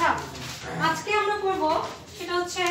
আচ্ছা আজকে আমরা করব সেটা হচ্ছে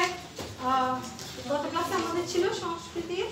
গত ক্লাসে আমাদের ছিল সংস্কৃতির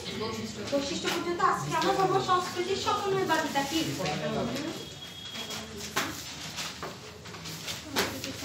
বৈশিষ্ট্য পর্যন্ত। আজকে আমরা করব সংস্কৃতির সমন্বয় বাদিতা কি?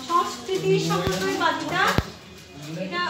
সংস্কৃতির সমন্বয় বাদিতা এটা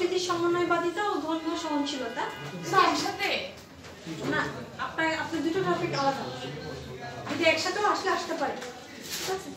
সংস্কৃতির সমন্বয়বাদিতা ও ধর্মীয় সহনশীলতা। So, একসাথে? না আপনার আপনার দুটো টপিক আলাদা। যদি একসাথেও আসলে আসতে পারে। ঠিক আছে?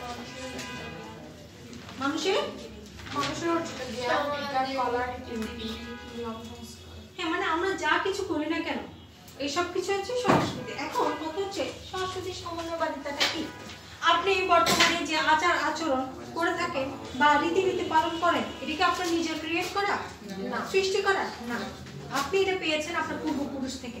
পেয়েছেন আপনার পূর্বপুরুষ থেকে।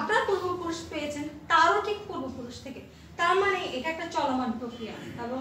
আপনার পূর্বপুরুষ পেয়েছেন, তারও ঠিক পূর্বপুরুষ থেকে। তার মানে এটা একটা চলমান প্রক্রিয়া এবং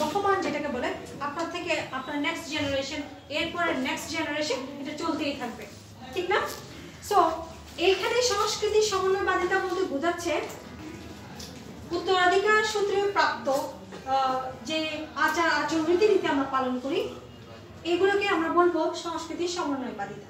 বহমান যেটাকে বলে, আপনার থেকে আপনার নেক্সট জেনারেশন এরপরে নেক্সট জেনারেশন এটা চলতেই থাকবে। ঠিক না? সো এইখানে সংস্কৃতির সমন্বয়বাদিতা বলতে বোঝাচ্ছে, উত্তরাধিকার সূত্রে প্রাপ্ত যে আচার আচরণ রীতিনীতি আমরা পালন করি, এগুলোকে আমরা বলব সংস্কৃতির সমন্বয়বাদিতা।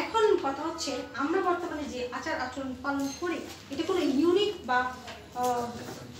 এখন কথা হচ্ছে, আমরা বর্তমানে যে আচার আচরণ পালন করি, এটা কোনো ইউনিক বা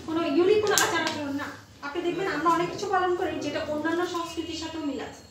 কোনো ইউনিক কোনো আচার আচরণ না। আপনি দেখবেন আমরা অনেক কিছু পালন করি যেটা অন্যান্য সংস্কৃতির সাথেও মিল আছে।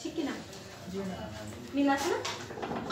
ঠিক কি না মিল আছে না?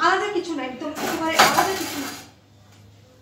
আলাদা কিছু না, একদম একেবারে আলাদা কিছু না।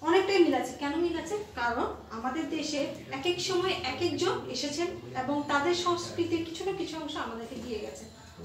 অনেকটাই মিল আছে। কেন মিল আছে? কারণ আমাদের দেশে এক এক সময় এক একজন এসেছেন এবং তাদের সংস্কৃতির কিছু না কিছু অংশ আমাদেরকে দিয়ে গেছে।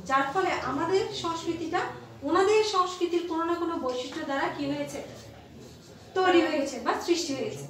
যার ফলে আমাদের সংস্কৃতিটা ওনাদের সংস্কৃতির কোনো না কোনো বৈশিষ্ট্য দ্বারা কি হয়েছে? তৈরি হয়েছে বা সৃষ্টি হয়েছে।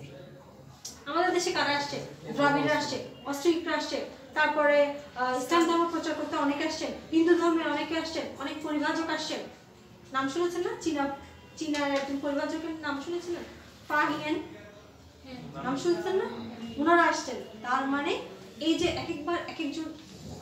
আমাদের দেশে কারা আসছে? দ্রাবিড়রা আসছে অস্ট্রিকরা আসছে তারপরে ইসলাম ধর্ম প্রচার করতে অনেকে আসছেন হিন্দু ধর্মের অনেকে আসছেন অনেক পরিভাষক আসছেন নাম শুনেছেন না? চীনা চীনার একজন পরিভাষকের নাম শুনেছেন না? ফাহিয়েন নাম শুনেছেন না? ওনারা আসছেন। তার মানে এই যে এক একবার এক একজন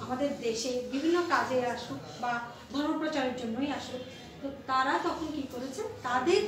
আমাদের দেশে বিভিন্ন কাজে আসুক বা ধর্ম প্রচারের জন্যই আসুক, তো তারা তখন কি করেছে? তাদের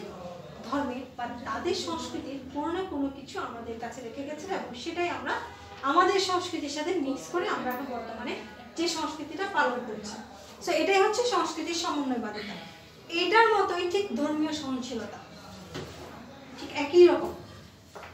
ধর্মের বা তাদের সংস্কৃতির কোনো না কোনো কিছু আমাদের কাছে রেখে গেছে এবং সেটাই আমরা আমাদের সংস্কৃতির সাথে মিক্স করে আমরা এখন বর্তমানে যে সংস্কৃতিটা পালন করছি। সো এটাই হচ্ছে সংস্কৃতির সমন্বয়বাদিতা। এটার মতোই ঠিক ধর্মীয় সহনশীলতা। ঠিক একই রকম।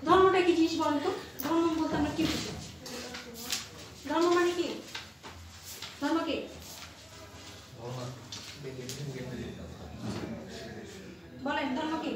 ধর্মটা কি জিনিস বলেন তো ধর্ম বলতে আমরা কি বুঝি? ধর্ম মানে কি? ধর্ম কি বলেন ধর্ম কি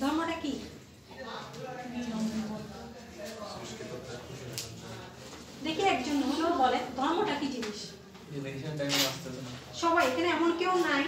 ধর্মটা কি? দেখি একজন হলেও বলেন ধর্মটা কি জিনিস? সবাই, এখানে এমন কেউ নাই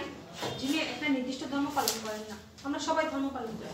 যিনি একটা নির্দিষ্ট ধর্ম পালন করেন না। আমরা সবাই ধর্ম পালন করি।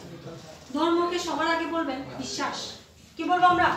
ধর্মকে সবার আগে বলবেন, বিশ্বাস। কি বলব আমরা?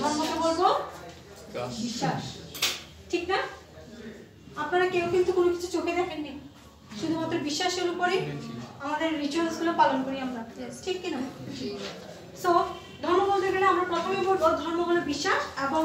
ধর্মকে বলব? বিশ্বাস। ঠিক না? আপনারা কেউ কিন্তু কোনো কিছু চোখে দেখেননি। শুধুমাত্র বিশ্বাসের উপরে আমাদের রিচুয়ালসগুলো পালন করি আমরা। ঠিক কিনা সো ধর্ম বলতে গেলে আমরা প্রথমে বলব, ধর্ম হলো বিশ্বাস এবং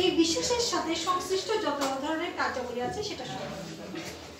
এই বিশ্বাসের সাথে সংশ্লিষ্ট যত ধরনের কার্যাবলী আছে, সেটা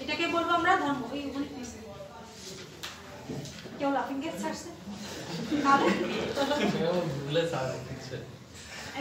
এটাকে বলব আমরা ধর্ম। এই কেউ লাফিং গ্যাস ছাড়ছে?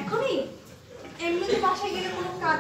এখনই? এমনিতে বাসায় গেলে কোনো কাজ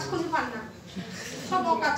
না। কাজ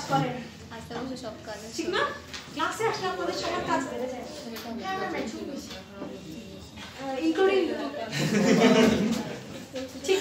সব কাজ ঠিক না? ক্লাসে বেড়ে যায়।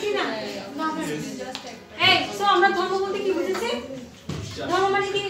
কি না? সো আমরা ধর্ম কি বুঝেছি? ধর্ম মানে কি?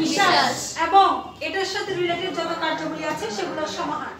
বিশ্বাস। এবং এটার সাথে রিলেটেড যত কার্যাবলী আছে, সেগুলোর সমাহার।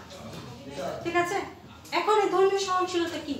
ঠিক আছে? এখন এই ধর্মীয় সহনশীলতা কি?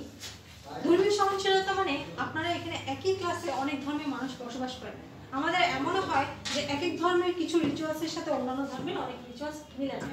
ধর্মীয় সহনশীলতা মানে আপনারা এখানে একই ক্লাসে অনেক ধর্মের মানুষ বসবাস করেন। আমাদের এমনও হয় যে এক এক ধর্মের কিছু রিচুয়ালসের সাথে অন্যান্য ধর্মের অনেক রিচুয়ালস মিলে না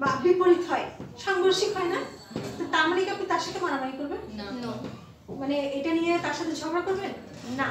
বা বিপরীত হয়। সাংঘর্ষিক হয় না? তো তার মানে কি আপনি তার সাথে মারামারি করবেন? মানে এটা নিয়ে তার সাথে ঝগড়া করবেন? না।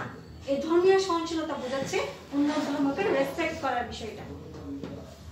এই ধর্মীয় সহনশীলতা বোঝাচ্ছে অন্য ধর্মকে রেসপেক্ট করার বিষয়টা।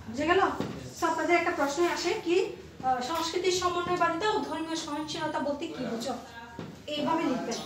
বুঝে গেল? তো আপনাদের একটা প্রশ্ন আসে কি সংস্কৃতির সমন্বয়বাদিতা ও ধর্মীয় সহনশীলতা বলতে কি বুঝো? এইভাবে লিখবেন।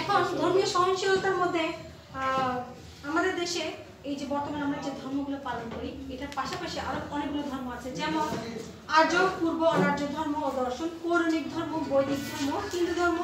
এখন ধর্মীয় সহনশীলতার মধ্যে আমাদের দেশে এই যে বর্তমানে আমরা যে ধর্মগুলো পালন করি, এটার পাশাপাশি আরও অনেকগুলো ধর্ম আছে। যেমন আর্য, পূর্ব, অনার্য ধর্ম ও দর্শন, পৌরাণিক ধর্ম, বৈদিক ধর্ম, হিন্দু ধর্ম,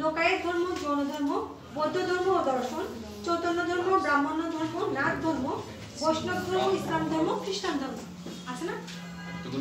লোকায়ত ধর্ম, জৈন ধর্ম, বৌদ্ধ ধর্ম ও দর্শন, চৈতন্য ধর্ম, ব্রাহ্মণ্য ধর্ম নাথ ধর্ম, বৈষ্ণব ধর্ম, ইসলাম ধর্ম, খ্রিস্টান ধর্ম। আছে না?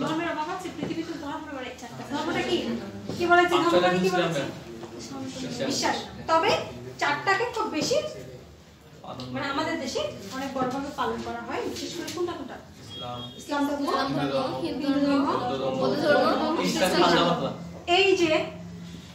ধর্মের অভাব আছে পৃথিবীতে ধর্মের অনেক ধর্মটা কি? কি বলেছে? ধর্ম মানে কি বলেছে? বিশ্বাস। তবে চারটাকে খুব বেশি মানে আমাদের দেশে অনেক বড়ভাবে পালন করা হয় বিশেষ করে কোনটা কোনটা? ইসলাম। ধর্ম হিন্দু বৌদ্ধ এই যে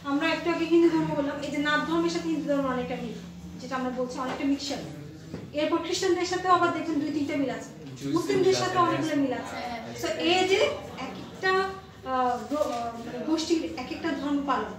আমরা একটু আগে হিন্দু ধর্ম বললাম এই যে নাথ ধর্মের সাথে হিন্দু ধর্ম অনেকটা মিল যেটা আমরা বলছি অনেকটা মিক্সচার। এরপর খ্রিস্টানদের সাথেও আবার দেখবেন দুই তিনটা মিল আছে। মুসলিমদের সাথে অনেকগুলো মিল আছে। তো এই যে এক একটা গোষ্ঠীর এক একটা ধর্ম পালন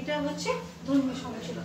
এটা হচ্ছে ধর্মীয় সহনশীলতা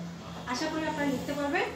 আশা করি আপনারা লিখতে পারবেন।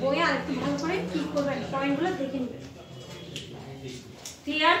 বইয়ে আরেকটু ভালো করে কি করবেন পয়েন্টগুলো দেখে নেবেন। ক্লিয়ার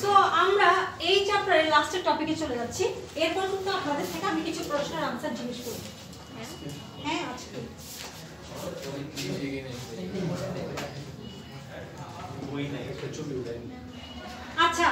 সো আমরা এই চ্যাপ্টারের লাস্টের টপিকে চলে যাচ্ছি। এরপর কিন্তু আপনাদের থেকে আমি কিছু প্রশ্নের আনসার জিজ্ঞেস করব। হ্যাঁ আজকে আচ্ছা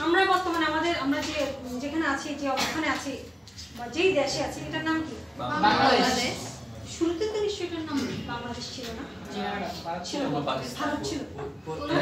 আমরা বর্তমানে আমাদের আমরা যে যেখানে আছি যে অবস্থানে আছি বা যেই দেশে আছি এটার নাম কি? বাংলাদেশ। শুরুতে তো নিশ্চয়ই এটার নাম বাংলাদেশ ছিল না? ছিল ভারত ছিল।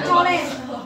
চলে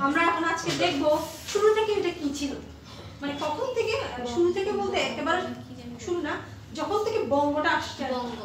আমরা এখন আজকে দেখব শুরু থেকে এটা কি ছিল? মানে কখন থেকে শুরু থেকে বলতে একেবারে শুরু না যখন থেকে বঙ্গটা আসছে বঙ্গ।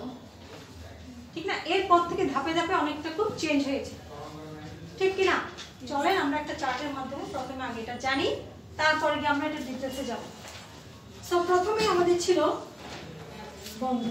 ঠিক না? এরপর থেকে ধাপে ধাপে অনেকটা খুব চেঞ্জ হয়েছে। ঠিক কি না চলেন আমরা একটা চার্টের মাধ্যমে প্রথমে আগে এটা জানি তারপরে গিয়ে আমরা এটা ডিটেলসে যাব। সো প্রথমে আমাদের ছিল বঙ্গ।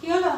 কি হলো?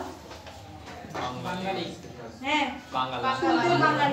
হ্যাঁ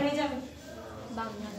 হয়ে যাবে। বাংলা।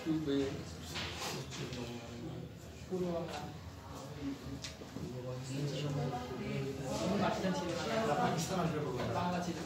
লেখা হয়ে গেছে আর কি। পাকিস্তান আছে বাংলাদেশ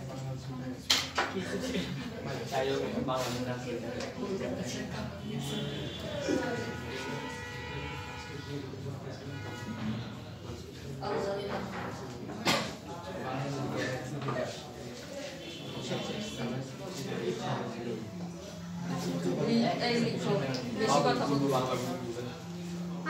কথা না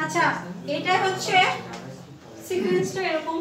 আচ্ছা এটা হচ্ছে সিকোয়েন্সটা এরকম।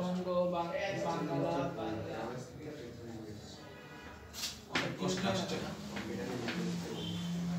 বঙ্গ বাংলা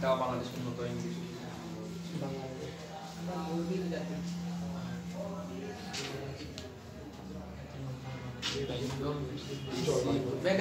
তাও বাংলাদেশ উন্নত ইংলিশ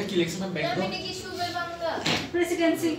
কি লিখছে ম্যাম? কি বাংলা? প্রেসিডেন্সি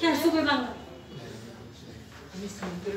হ্যাঁ সুবে বাংলা। আমি সিম্পল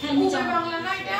হ্যাঁ বাংলা না এটা?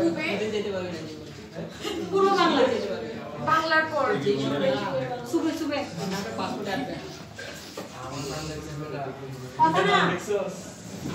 উবে যেতে যেতে পারবে না। পূর্ব বাংলা বাংলার পর যে সুবে সুবে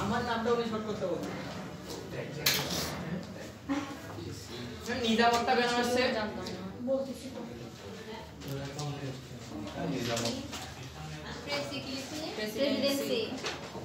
আমার নামটা উনি শর্ট করতে বলছেন নিজামতটা কেন আসছে বলতেছি তো। প্রেসিডেন্সি শুভ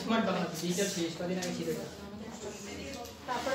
স্মার্ট বাংলাদেশ ডিজিটাল শেষ কদিন আগে ছিল এটা।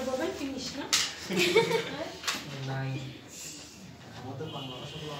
বলবেন ফিনিশ না নাই আমাদের বাংলা ভাষাগুলো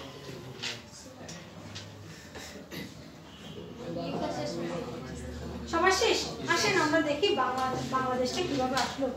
সবার শেষ আসেন আমরা দেখি বাংলা বাংলাদেশটা কীভাবে আসলো।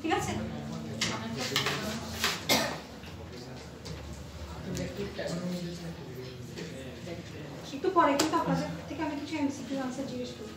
ঠিক আছে? একটু পরে কিন্তু আপনাদের থেকে আমি কিছু এমসিকিউ আনসার জিজ্ঞেস করব।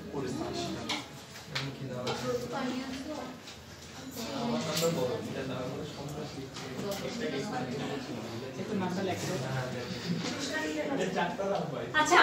আচ্ছা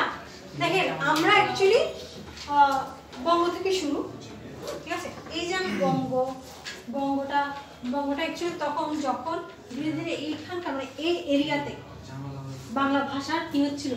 দেখেন, আমরা অ্যাকচুয়ালি বঙ্গ থেকে শুরু। ঠিক আছে? এই যে আমি বঙ্গ, বঙ্গটা বঙ্গটা অ্যাকচুয়ালি তখন যখন ধীরে ধীরে এইখানকার মানে এই এরিয়াতে বাংলা ভাষার কি হচ্ছিল?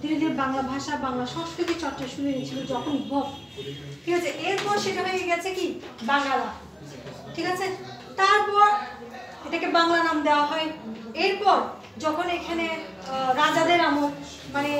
ধীরে ধীরে বাংলা ভাষা, বাংলা সংস্কৃতি চর্চা শুরু হয়েছিল যখন উদ্ভব ঠিক আছে? এরপর সেটা হয়ে গেছে কি? বাংলা ঠিক আছে? তারপর এটাকে বাংলা নাম দেওয়া হয়। এরপর যখন এখানে রাজাদের আমল মানে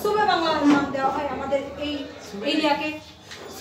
সুবে বাংলার নাম দেওয়া হয় আমাদের এই এরিয়াকে।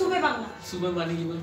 সুবে বাংলা। সুবে মানে কি বল?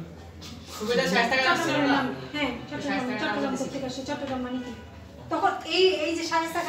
নাম। হ্যাঁ চট্টগ্রাম মানে কি? তখন এই এই যে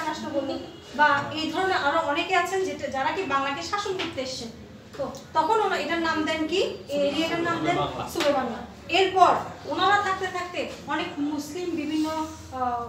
আসলো বলল বা এই ধরনের আরও অনেকে আছেন যেটা যারা কি বাংলাকে শাসন করতে এসছেন। তো তখন ওরা এটার নাম দেন কি? এরিয়াটার নাম দেন সুবে বাংলা। এরপর ওনারা থাকতে থাকতে অনেক মুসলিম বিভিন্ন আহ,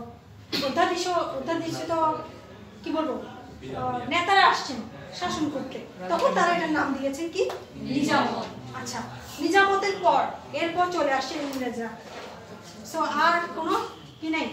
অধ্যাদেশ অধ্যাদেশিত কি বলব? নেতারা আসছেন শাসন করতে। তখন তারা এটার নাম দিয়েছেন কি? নিজামত। আচ্ছা নিজামতের পর এরপর চলে আসছে ইংরেজরা। সো আর কোনো কি নাই?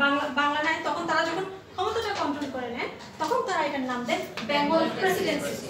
বাংলা বাংলা নাই। তখন তারা যখন ক্ষমতাটা কন্ট্রোল করে নেন তখন তারা এটার নাম দেন বেঙ্গল প্রেসিডেন্সি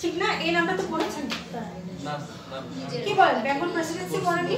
ঠিক না? এই নামটা তো নাম কি বলেন? বেঙ্গল প্রেসিডেন্সি বলেনি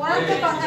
ওরাও তো কথা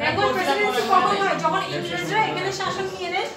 বেঙ্গল প্রেসিডেন্সি কখন হয়? যখন ইংরেজরা এখানে শাসন নিয়ে নেন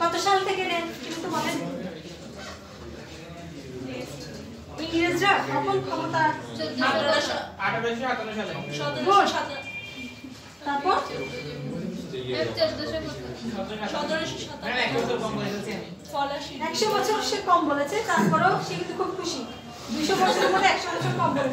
কত সাল থেকে নেন কিন্তু বলেন ইংরেজরা কখন ক্ষমতা আঠারোশো আঠারোশো সাতান্ন সালে গুড তারপর চোদ্দশো সতেরোশো সাতান্ন এক বছর কম করে ফেলছি আমি একশো বছর সে কম বলেছে তারপরেও সে কিন্তু খুব খুশি। দুইশো বছরের মধ্যে একশো বছর কম বলে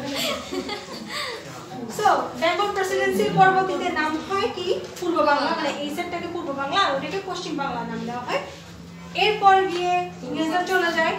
সো বেঙ্গল প্রেসিডেন্সির পরবর্তীতে নাম হয় কি? পূর্ব বাংলা মানে এই সেটটাকে পূর্ব বাংলা আর ওটাকে পশ্চিম বাংলা নাম দেওয়া হয়। এরপর গিয়ে ইংরেজরা চলে যায়।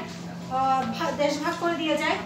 দেশ ভাগ করে দিয়ে যায়।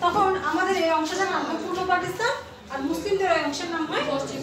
তখন আমাদের এই অংশটার নাম হয় পূর্ব পাকিস্তান আর মুসলিমদের ওই অংশের নাম হয় পশ্চিম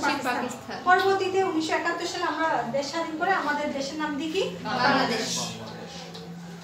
পাকিস্তান। পরবর্তীতে উনিশশো একাত্তর সালে আমরা দেশ স্বাধীন করে আমাদের দেশের নাম দিই কি বাংলাদেশ।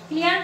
ক্লিয়ার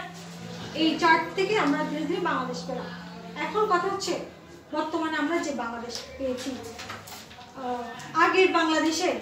এই চার্ট থেকে আমরা ধীরে ধীরে বাংলাদেশ পেলাম। এখন কথা হচ্ছে বর্তমানে আমরা যে বাংলাদেশ পেয়েছি আহ, আগের বাংলাদেশের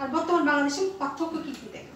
আর বর্তমান বাংলাদেশের পার্থক্য কি কি দেখেন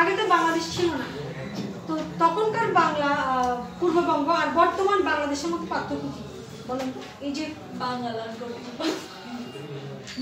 আগে তো বাংলাদেশ ছিল না। তো তখনকার বাংলা পূর্ববঙ্গ আর বর্তমান বাংলাদেশের মধ্যে পার্থক্য কি? বলেন তো। এই যে বাংলার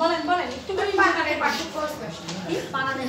বলেন বলেন বাংলাদেশের পার্থক্য কি? বাংলাদেশ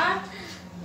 আর?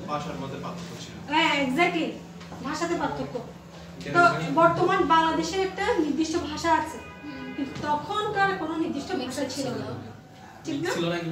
ভাষার মধ্যে পার্থক্য ছিল। হ্যাঁ এক্স্যাক্টলি ভাষাতে পার্থক্য। তো বর্তমান বাংলাদেশের একটা নির্দিষ্ট ভাষা আছে। কিন্তু তখনকার কোনো নির্দিষ্ট ভাষা ছিল না। ঠিক ছিল নাকি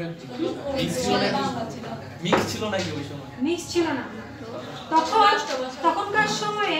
মিক্স ছিল। নাকি মিক্স ছিল নাকি ওই সময়? মিক্স ছিল না। তখন তখনকার সময়ে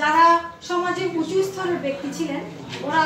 যারা সমাজে উঁচু স্তরের ব্যক্তি ছিলেন ওরা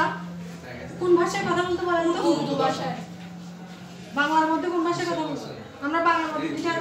কোন ভাষায় কথা বলতে পারেন? তো উর্দু ভাষায়। বাংলার মধ্যে কোন ভাষায় কথা বলতো আমরা বাংলার মধ্যে দুইটা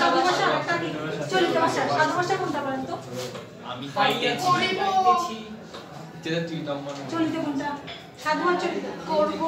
সাধু ভাষা একটা কি? চলিত ভাষা। সাধু ভাষা কোনটা বলেন তো? আমি মানে। চলিত কোনটা? সাধু আর চলিত। করব।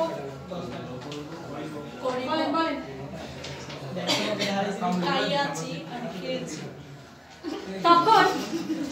তখন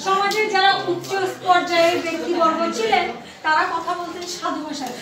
সমাজের যারা উচ্চ পর্যায়ের ব্যক্তিবর্গ ছিলেন তারা কথা বলতেন সাধু ভাষায়।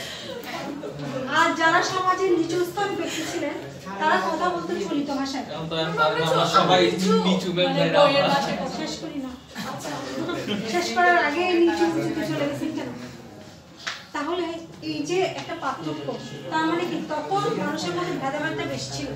আর যারা সমাজের নিচু স্তরের ব্যক্তি ছিলেন তারা কথা বলতেন চলিত ভাষায়। বেঞ্চাইরা আমরা শেষ করি না। শেষ করার আগে নিচু চলে গেছেন কেন তাহলে এই যে একটা পার্থক্য তার মানে কি? তখন মানুষের মধ্যে ভেদাভেদটা বেশি ছিল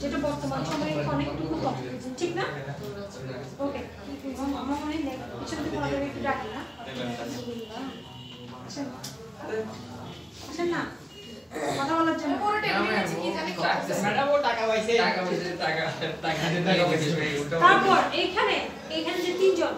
যেটা বর্তমান সময়ে অনেকটুকু কম। ঠিক না? ওকে আমার মনে নেই আমাদের একটু ডাকি না। আসেন আসেন না কথা বলার জন্য। পুরো টেবিলে আছে কি জানি ম্যাডাম ও টাকা পাইছে টাকা পয়সা টাকা টাকা টাকা পয়সা তারপর এইখানে এইখানে যে তিনজন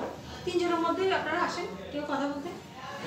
তিনজনের মধ্যে আপনারা আসেন কেউ কথা বলতে।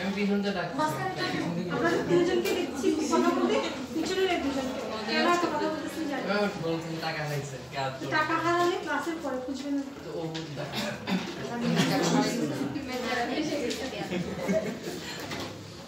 আমি টাকা আপনারা তিনজনকে দেখছি কথা বলতে পিছনের এক দুজনকে। কেন এত কথা বলতেছেন জানি না। বলছেন টাকা খাইছে টাকা হারালে ক্লাসের পরে খুঁজবেন না। তো ও টাকা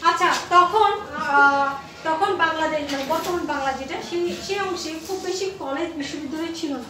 আচ্ছা তখন আহ, তখন বাংলাদেশ মানে বর্তমান বাংলা যেটা সেই সেই অংশে খুব বেশি কলেজ বিশ্ববিদ্যালয় ছিল না।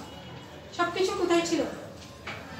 সবকিছু কোথায় ছিল?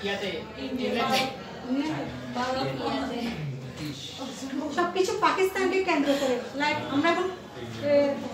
ইয়াতে ইংল্যান্ডে সবকিছু পাকিস্তানকে কেন্দ্র করে। লাইক আমরা এখন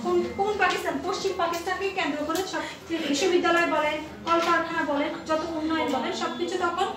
কোন কোন পাকিস্তান পশ্চিম পাকিস্তানকে কেন্দ্র করে সব বিশ্ববিদ্যালয় বলেন কলকারখানা বলেন যত উন্নয়ন বলেন সবকিছু তখন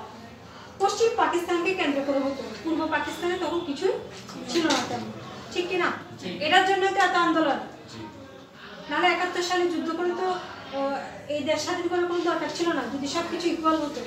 পশ্চিম পাকিস্তানকে কেন্দ্র করে হতো। পূর্ব পাকিস্তানে তখন কিছুই ছিল না তেমন। ঠিক কি না এটার জন্য তো এত আন্দোলন। নাহলে একাত্তর সালে যুদ্ধ করে তো এই দেশ স্বাধীন করার কোনো দরকার ছিল না। যদি সবকিছু ইকুয়াল হতো।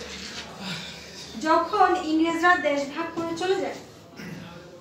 যখন ইংরেজরা দেশ ভাগ করে চলে যায়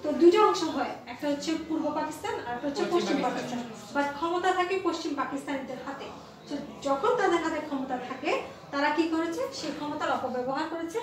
তো দুটো অংশ হয়। একটা হচ্ছে পূর্ব পাকিস্তান আর একটা হচ্ছে পশ্চিম পাকিস্তান। বা ক্ষমতা থাকে পশ্চিম পাকিস্তানিদের হাতে। তো যখন তাদের হাতে ক্ষমতা থাকে তারা কি করেছে? সেই ক্ষমতার অপব্যবহার করেছে।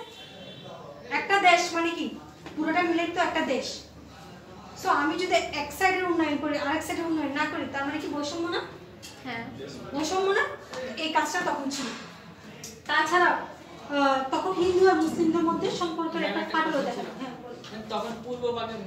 একটা দেশ মানে কি? পুরোটা মিলে তো একটা দেশ। সো আমি যদি এক সাইডের উন্নয়ন করি আরেক সাইডের উন্নয়ন না করি তার মানে কি বৈষম্য না? হ্যাঁ। বৈষম্য না? এই কাজটা তখন ছিল। তাছাড়া তখন হিন্দু আর মুসলিমদের মধ্যে সম্পর্কের একটা ফাটল দেখা। হ্যাঁ। তখন পূর্ব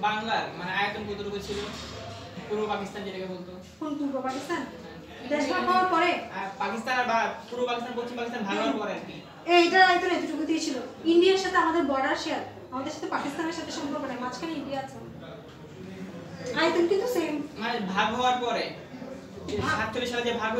বাংলার মানে আয়তন কতটুকু ছিল? পূর্ব পাকিস্তান যেটাকে বলতো। কোন পূর্ব পাকিস্তান? দেশ ভাগ হওয়ার পরে? পাকিস্তান আর পূর্ব পাকিস্তান পশ্চিম পাকিস্তান ভাগ হওয়ার পরে আর কি। এইটা আয়তন এতটুকু ছিল। ইন্ডিয়ার সাথে আমাদের বর্ডার শেয়ার আমাদের সাথে পাকিস্তানের সাথে সম্পর্ক নেই মাঝখানে ইন্ডিয়া আছে। আয়তন কিন্তু সেম মানে ভাগ হওয়ার পরে সাতচল্লিশ সালে যে ভাগ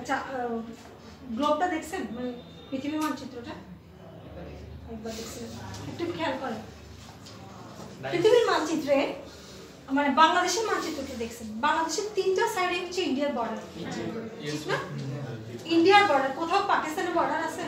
আচ্ছা গ্লোবটা দেখছেন? মানে পৃথিবীর মানচিত্রটা? একবার দেখছেন। একটু খেয়াল করেন। পৃথিবীর মানচিত্রে মানে বাংলাদেশের মানচিত্রটা দেখছেন। বাংলাদেশের তিনটা সাইডে হচ্ছে ইন্ডিয়ার বর্ডার ঠিক না? ইন্ডিয়ার বর্ডার কোথাও পাকিস্তানের বর্ডার আছে?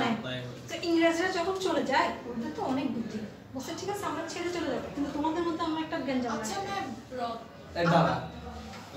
নাই। তো ইংরেজরা যখন চলে যায় ওদের তো অনেক বুদ্ধি। বলছে ঠিক আছে আমরা ছেড়ে চলে যাব। কিন্তু তোমাদের মধ্যে আমরা একটা গেঞ্জাম আচ্ছা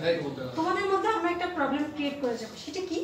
এই বলতে হবে। তোমাদের মধ্যে আমরা একটা প্রবলেম ক্রিয়েট করে যাব। সেটা কি?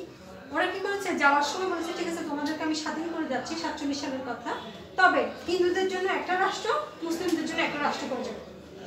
ওরা কি করেছে? যাওয়ার সময় বলেছে, ঠিক আছে, তোমাদেরকে আমি স্বাধীন করে যাচ্ছি, সাতচল্লিশ সালের কথা। তবে হিন্দুদের জন্য একটা রাষ্ট্র, মুসলিমদের জন্য একটা রাষ্ট্র করে যাবে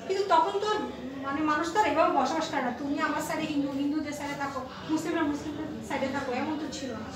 কিন্তু তখন তো মানে মানুষ তো আর এভাবে বসবাস করে না। তুমি আমার সাইডে হিন্দু, হিন্দুদের সাইডে থাকো, মুসলিমরা মুসলিমদের সাইডে থাকো, এমন তো ছিল না।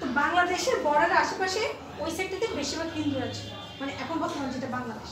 তো বাংলাদেশের বর্ডারের আশেপাশে ওই সাইডটাতে বেশিরভাগ হিন্দুরা ছিল। মানে এখন বর্তমান যেটা বাংলাদেশ।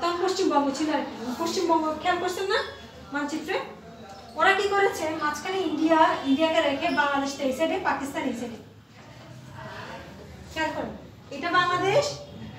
তখন পশ্চিমবঙ্গ ছিল আর কি। পশ্চিমবঙ্গ খেয়াল করছেন না? মানচিত্রে? ওরা কি করেছে? মাঝখানে ইন্ডিয়া, ইন্ডিয়াকে রেখে বাংলাদেশটা এই সাইডে পাকিস্তান এই সাইডে খেয়াল করেন এটা বাংলাদেশ,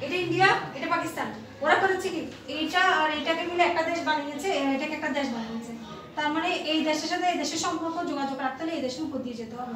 এটা ইন্ডিয়া, এটা পাকিস্তান। ওরা করেছে কি? এইটা আর এটাকে মিলে একটা দেশ বানিয়েছে এটাকে একটা দেশ বানিয়েছে। তার মানে এই দেশের সাথে এই দেশের সম্পর্ক, যোগাযোগ রাখতে হলে এই দেশের উপর দিয়ে যেতে হবে।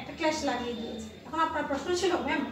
একটা ক্লাস লাগিয়ে দিয়েছে। এখন আপনার প্রশ্ন ছিল ম্যাম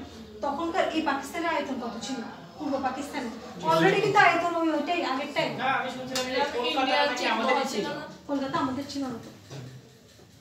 তখনকার এই পাকিস্তানের আয়তন কত ছিল? পূর্ব পাকিস্তানে। অলরেডি কিন্তু আয়তন ওই ওইটাই আগেরটাই না আমি শুনছিলাম যে কলকাতা আমাদের ছিল না? কলকাতা আমাদের ছিল না তো।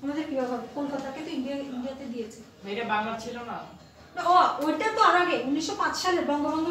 আমাদের কীভাবে হবে? কলকাতাকে তো ইন্ডিয়া ইন্ডিয়াতে দিয়েছে। এটা বাংলার ছিল না। ও ওইটা তো আর আগে উনিশশো পাঁচ সালে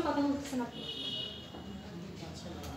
কথা বলতেছেন আপনি।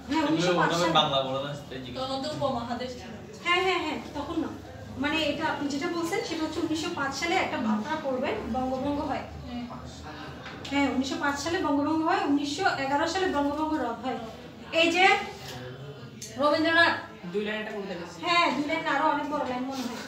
হ্যাঁ উনিশশো পাঁচ সালে। বাংলা বলো না তখন তো উপমহাদেশ ছিল। হ্যাঁ হ্যাঁ হ্যাঁ তখন না। মানে এটা আপনি যেটা বলছেন সেটা হচ্ছে উনিশশো পাঁচ সালে একটা আপনারা করবেন বঙ্গভঙ্গ হয়। হ্যাঁ উনিশশো পাঁচ সালে বঙ্গভঙ্গ হয় উনিশশো এগারো সালে বঙ্গভঙ্গ রদ হয়। এই যে রবীন্দ্রনাথ। দুই লাইন একটা হ্যাঁ দুই লাইন আরও অনেক বড় লাইন মনে হয়।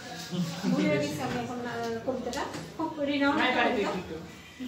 ভুলে গেছি আমি এখন কবিতাটা। খুব রিনাউন্ড নাই পারি তো কবিতা। একটু।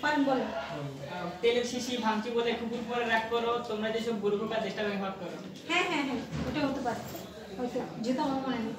পারেন বলেন। তেলের শিশি ভাঙচি বলে কুকুর পরে রাগ করো তোমরা যেসব বুড়ো চেষ্টা ব্যবহার করো। হ্যাঁ হ্যাঁ হ্যাঁ ওটা হতে পারে। হয়তো যেহেতু আমার মনে নেই।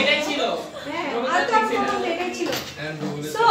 এটাই ছিল। হ্যাঁ সো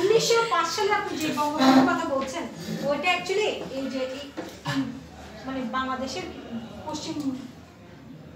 উনিশশো পাঁচ সালে আপনি যে বঙ্গবন্ধুর কথা বলছেন ওইটা অ্যাকচুয়ালি এই যে মানে বাংলাদেশের পশ্চিম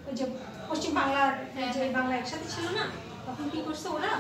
ওই যে পশ্চিম বাংলার যে বাংলা একসাথে ছিল না তখন কি করছে ওরা?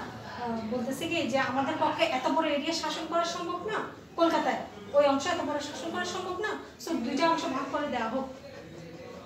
বলতেছে কি যে আমাদের পক্ষে এত বড় এরিয়া শাসন করা সম্ভব না কলকাতায় ওই অংশ এত বড় শাসন করা সম্ভব না সো দুইটা অংশ ভাগ করে দেওয়া হোক।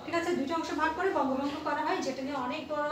ঠিক আছে? দুইটা অংশ ভাগ করে বঙ্গভঙ্গ করা হয় যেটা নিয়ে অনেক বড়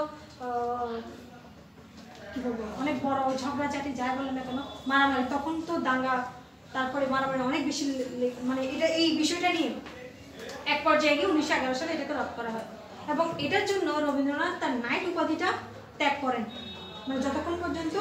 কি বলব, অনেক বড় ঝগড়াঝাটি যাই বলে না কেন, মারামারি। তখন তো দাঙ্গা, তারপরে মারামারি অনেক বেশি মানে এটা, এই বিষয়টা নিয়ে এক পর্যায়ে গিয়ে উনিশশো এগারো সালে এটাকে রদ করা হয়। এবং এটার জন্য রবীন্দ্রনাথ তার নাইট উপাধিটা ত্যাগ করেন। মানে যতক্ষণ পর্যন্ত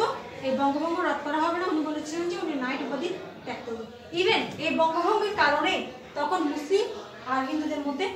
এই বঙ্গভঙ্গ রদ করা হবে না, উনি বলেছিলেন যে উনি নাইট উপাধি ত্যাগ করবেন। ইভেন এই বঙ্গভঙ্গের কারণে তখন মুসলিম আর হিন্দুদের মধ্যে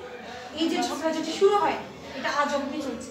এই যে ঝগড়াঝাটি শুরু হয়, এটা আজ অবধি চলছে।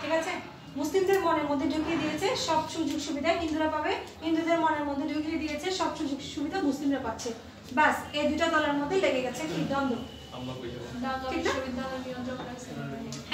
ঠিক আছে? মুসলিমদের মনের মধ্যে ঢুকিয়ে দিয়েছে সব সুযোগ সুবিধা হিন্দুরা পাবে হিন্দুদের মনের মধ্যে ঢুকিয়ে দিয়েছে সব সুযোগ সুবিধা মুসলিমরা পাচ্ছে। বাস এই দুটো দলের মধ্যে লেগে গেছে কি দ্বন্দ্ব?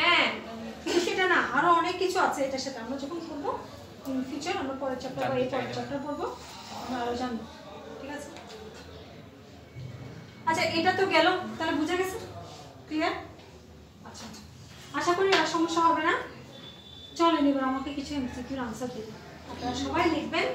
হ্যাঁ কিন্তু সেটা না আরও অনেক কিছু আছে এটার সাথে। আমরা যখন পড়ব ইন ফিউচার আমরা পরের চ্যাপ্টার বা এই পরের চ্যাপ্টার পড়ব আমরা আরও জানব। ঠিক আছে? আচ্ছা এটা তো গেল তাহলে বুঝা গেছে? ক্লিয়ার আচ্ছা। আশা করি আর সমস্যা হবে না। চলেন এবার আমাকে কিছু এমসিকিউর আনসার দিন আপনারা সবাই লিখবেন।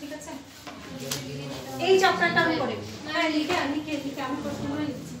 ঠিক আছে? এই চ্যাপ্টারটা আমি করে হ্যাঁ লিখে আমি লিখে লিখে আমি প্রশ্নগুলো লিখছি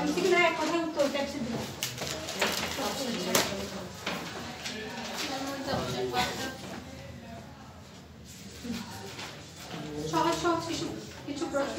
এমসিকিউ এক কথায় উত্তর ট্যাক্সি দিলাম সহজ সহজ কিছু কিছু প্রশ্ন?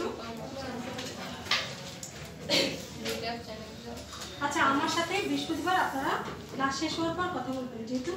আচ্ছা আমার সাথে বৃহস্পতিবার আপনারা ক্লাস শেষ হওয়ার পর কথা বলবেন। যেহেতু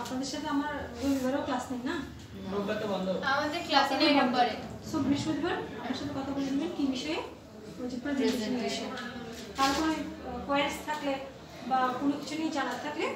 আপনাদের সাথে আমার রবিবারও ক্লাস নেই না? রোববার আমাদের ক্লাসে নেই সো বৃহস্পতিবার আমার সাথে কথা বলে নেবেন কি বিষয়ে? প্রেজেন্টেশন বিষয়ে তারপরে কোয়েস থাকলে বা কোনো কিছু নিয়ে জানার থাকলে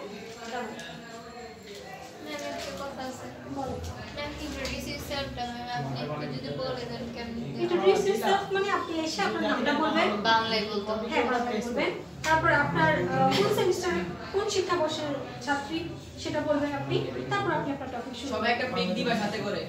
তারপর আপনার কোন সেমিস্টারে কোন শিক্ষাবর্ষের ছাত্রী সেটা বলবেন আপনি। তারপর আপনি আপনার টপিক শুরু সবাই একটা পিক দিবা সাথে করে।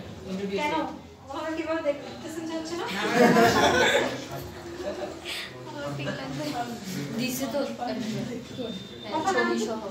কেন? আমাকে কীভাবে দেখতেছেন যে না? আমার ঠিক লাগবে? দিছে তো। হ্যাঁ, ছবি সহ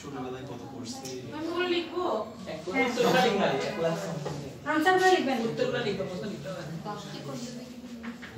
ছোটবেলায় কত পড়ছি আমি লিখব? উত্তরটা লিখবা আনসারগুলো লিখবেন উত্তরটা লিখবা। প্রশ্ন লিখতে হবে।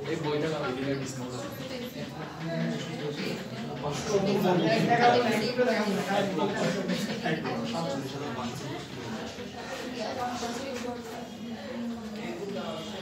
এই বইটা আমি দিলে ডিসকাউন্ট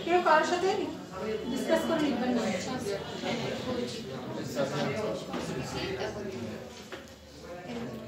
কেউ কারোর সাথে ডিসকাস করে লিখবেন না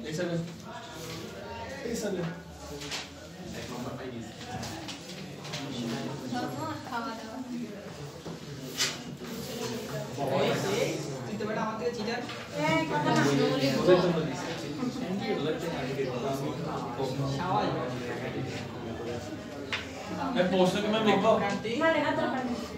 এইসবে এইসবে এক নম্বর পাই গেছি খাওয়া দাওয়া मैं पोस्टर में लिखो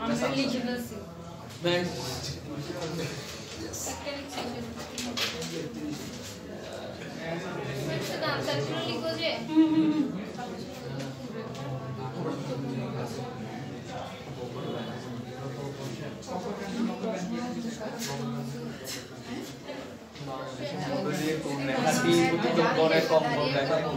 हम से एलिजिबल सी मैं कल्चरल लिखो जे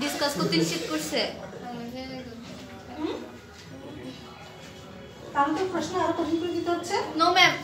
ডিসকাস করতে নিষেধ করছে। তাহলে তো প্রশ্ন আরও কঠিন করে দিতে হচ্ছে। No ma'am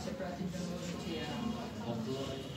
Nasce praticamente o.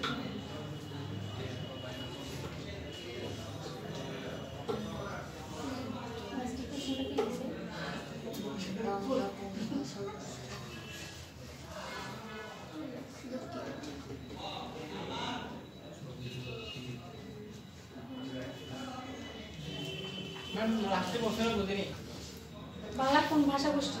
Bangla কোন ভাষা গোষ্ঠী?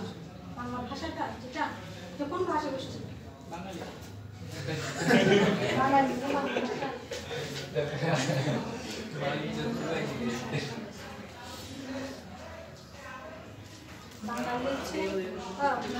বাংলা ভাষাটা কোন ভাষা গোষ্ঠী?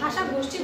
ভাষা। গোষ্ঠী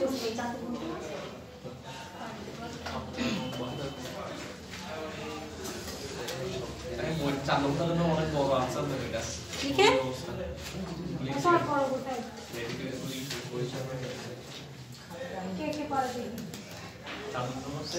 অনেক বড় আনসার লিখে এরপর পড়ো কোথায় মেডিকেল পরিচয় কে কে পড়া দেখি চার নম্বর হচ্ছে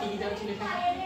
কি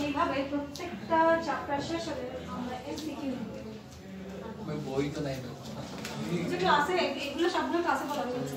এইভাবে প্রত্যেকটা চ্যাপ্টার শেষ হলে আমরা এমসিকিউ বই তো নাই তো। যেগুলো এগুলো সবগুলো ক্লাসে বলা হয়েছে।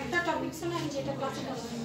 একটা টপিক শুনে যেটা ক্লাসে বলা হয়েছে।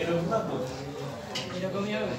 এরকম না এরকমই হবে?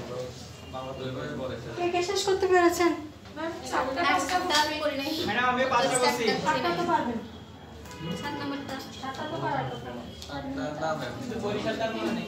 বাংলা দুইবার বলেছে কে কে শেষ করতে পেরেছেন? একটা আমি করি নাই ম্যাডাম আমি পাঁচটা করছি সাতটা তো পারবেন সাত নাম্বারটা সাতটা তো পারার কথা না না ম্যাম কিন্তু পরিষ্কার তার মনে নেই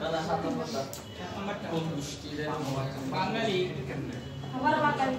না না সাত নম্বরটা এক নাম্বারটা কোন গোষ্ঠী রে বাঙালি আবার বাঙালি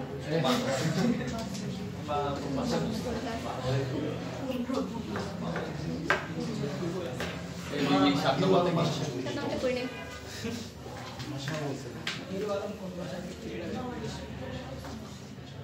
বা ভাষা এই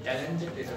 ট্যালেন্টেড এটা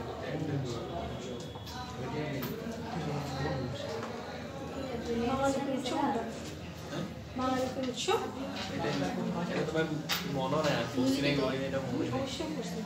মনে করছি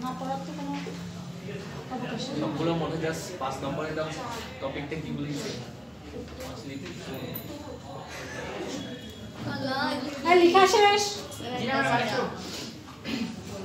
না পড়ার তো কোনো সবগুলো মনে জাস্ট পাঁচ নম্বর এটা টপিকটা কি বলেছে? লেখা শেষ।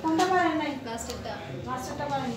কোনটা পারেন নাই? মাস্টারটা পারেন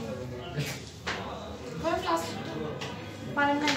পারেন নাই।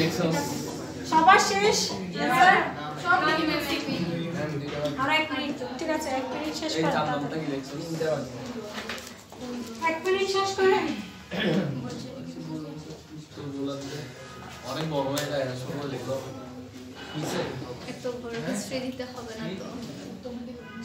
লেখছো? সবার শেষ? লিখে আর এক মিনিট ঠিক আছে এক মিনিট শেষ করেন এক মিনিট শেষ করেন অনেক বড় হয়ে যায় সময় লিখলো কিসে এত বড় হিস্ট্রি দিতে হবে না তো।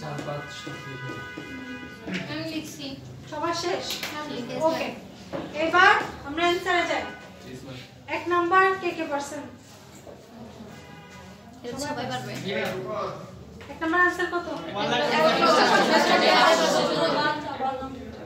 চার পাঁচ আমি লিখছি। সবার শেষ? ওকে এবার আমরা অ্যানসারে যাই। এক নাম্বার কে কে পারছেন? এটা সবাই পারবে। এক নাম্বার আনসার কত?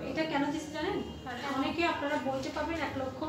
এটা কেন দিচ্ছে জানেন? অনেকে আপনারা বইতে পাবেন এক লক্ষ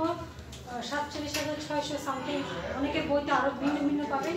সাতচল্লিশ হাজার ছয়শো সামথিং অনেকে বইতে আরও ভিন্ন ভিন্ন পাবেন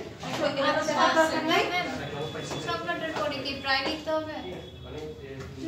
প্রায় লিখতে হবে?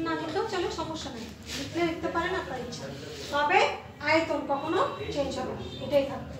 না লিখলেও চলে সমস্যা নেই। লিখলে লিখতে পারেন আপনার ইচ্ছা। তবে আয়তন কখনো চেঞ্জ হবে না। এটাই থাকবে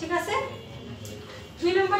ঠিক আছে? দুই রেখা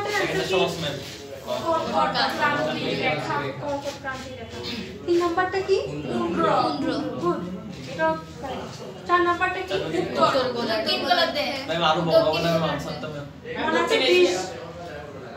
তিন নম্বরটা কি। গুড চার নম্বরটা কি উত্তর তিন গোলার্ধে আমি আরও বড় বড় নামে আনসার মনে আছে দক্ষিণ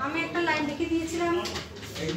আমি একটা লাইন লিখে দিয়েছিলাম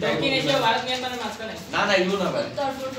দক্ষিণ এশিয়া ভারত মিয়ানমারের মাঝখানে না না এগুলো না। ভাই উত্তর পূর্ব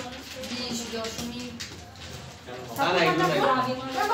দশমিক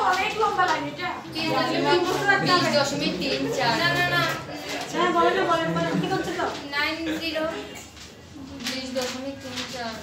অনেক লম্বা লাইন এটা তিন দশমিক তিন চার না না না হ্যাঁ বলেন বলেন। বলেন ঠিক হচ্ছে তো? Nine zero. বিশ দশমিক তিন চার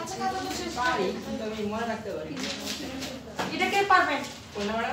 আচ্ছা কত বছর পারি কিন্তু আমি মনে রাখতে পারি এটা কে পারবেন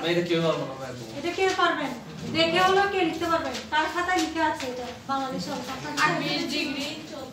এটা কেউ পারব না এটা কে পারবেন দেখে হলো কে লিখতে পারবেন তার খাতায় লিখে আছে এটা বাংলাদেশের আর বিশ ডিগ্রি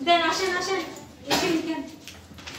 দেন আসেন আসেন এসে লিখেন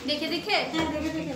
দেখে দেখে হ্যাঁ দেখে দেখে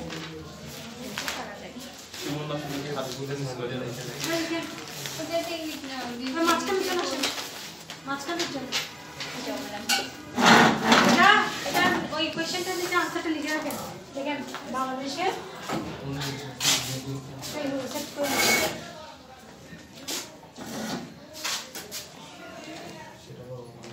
সুমন না সুমন কি হাত গুলে মিস করে দিয়েছে হ্যাঁ, লিখেন ওদের লিখ না হ্যাঁ, মাঝখানে আসেন মাঝখানে চলে যাও ম্যাডাম এটা এটা ওই কোয়েশ্চেনটা দিতে আনসারটা লিখে রাখেন। দেখেন বাংলাদেশের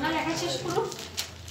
না লেখা শেষ করুন।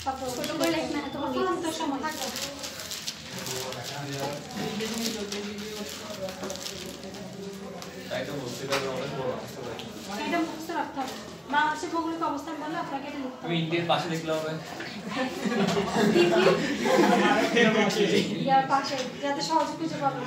তারপর ছোট করে লেখ না, এত বড় অফুরন্ত সময় তাই তো বলতে পারব অনেক বড় এটা মুখস্থ রাখতে হবে। বাংলাদেশের ভৌগোলিক অবস্থান বললে আপনাকে এটা লিখতে হবে ইন্ডিয়ার পাশে দেখলে হবে। ইয়ার পাশে যাতে সহজে খুঁজে পাবেন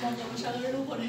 বঙ্গোপসাগরের উপরে।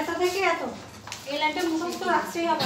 এত থেকে এত। এই লাইনটা মুখস্থ রাখতেই হবে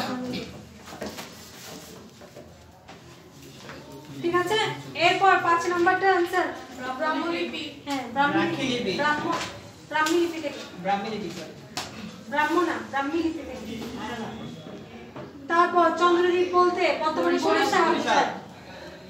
ঠিক আছে? এরপর পাঁচ নাম্বারটা আনসার হ্যাঁ ব্রাহ্মী লিপি। ব্রাহ্ম ব্রাহ্মী লিপি থেকে। ব্রাহ্মী লিপি করে ব্রাহ্মী লিপি থেকে। তারপর চন্দ্রদ্বীপ বলতে বর্তমানে বরিশাল। বরিশাল।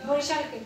বরিশালকে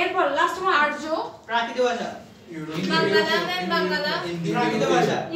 এরপর লাস্ট ওয়ান আর্য। প্রাকৃত ভাষা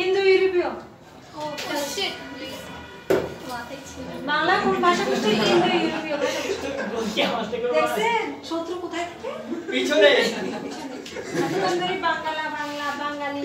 ইন্দো ইউরোপীয়। বাংলা কোন ভাষা ইন্দো ইউরোপীয়? দেখছেন? শত্রু কোথায় থাকে? পিছনে। বাংলা বাংলা বাঙালি।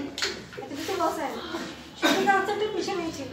এত কিছু বসেন শত্রুটা আনসারটা পিছনে ছিল।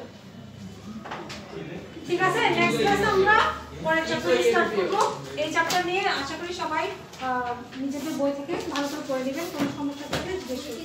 ঠিক আছে? নেক্সট ক্লাসে আমরা পরের চ্যাপ্টার স্টার্ট করব। এই চ্যাপ্টার নিয়ে আশা করি সবাই আহ, নিজেদের বই থেকে ভালো করে পড়ে দেবেন কোনো সমস্যা থাকলে জিজ্ঞেস ছুটি